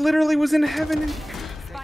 literally was in heaven. And...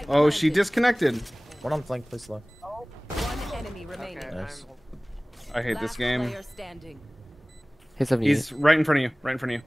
Oh, she disconnected. One on flank, please slow. One enemy remaining. Okay, Nice. I hate this game. He's, He's right in front of you. Right in front of you.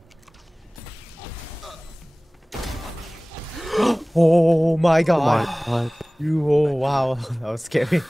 Oh my Oh my god. You, oh wow. That was scary.